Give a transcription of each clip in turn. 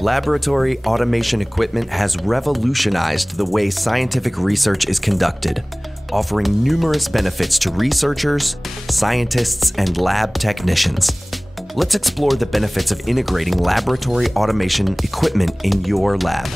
Laboratory automation equipment has revolutionized the way scientific research is conducted, offering numerous benefits to researchers, scientists, and lab technicians. Let's explore the benefits of integrating laboratory automation equipment in your lab.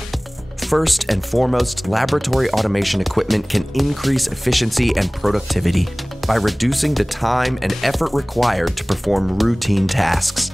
First and foremost, laboratory automation equipment can increase efficiency and productivity by reducing the time and effort required to perform routine tasks.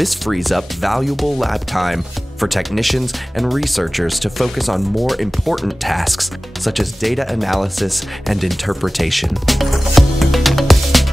This frees up valuable lab time for technicians and researchers to focus on more important tasks such as data analysis and interpretation.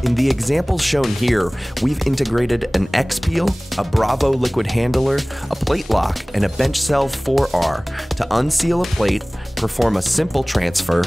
In the examples shown here, we've integrated an X-Peel, a Bravo liquid handler, a PlateLoc, and a BenchCel 4R to unseal a plate, perform a simple transfer,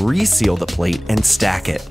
reseal the plate, and stack it.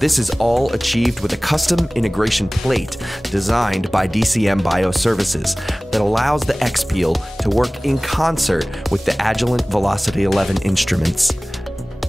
This is all achieved with a custom integration plate designed by DCM BioServices that allows the X-Peel to work in concert with the Agilent Velocity 11 instruments.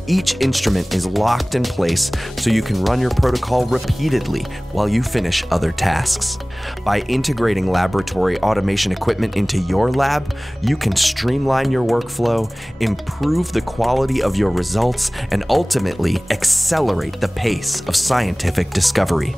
Each instrument is locked in place so you can run your protocol repeatedly while you finish other tasks. By integrating laboratory automation equipment into your lab, you can streamline your workflow, improve the quality of your results, and ultimately accelerate the pace of scientific discovery.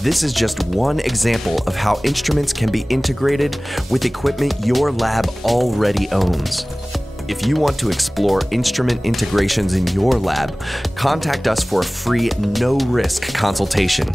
This is just one example of how instruments can be integrated with equipment your lab already owns. If you want to explore instrument integrations in your lab, contact us for a free, no risk consultation.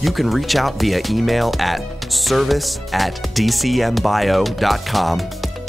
You can reach out via email at service at dcmbio.com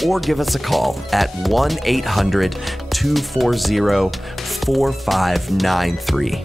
or give us a call at 1 800 240 4593.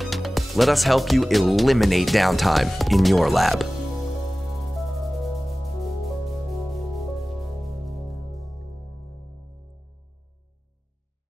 Let us help you eliminate downtime in your lab.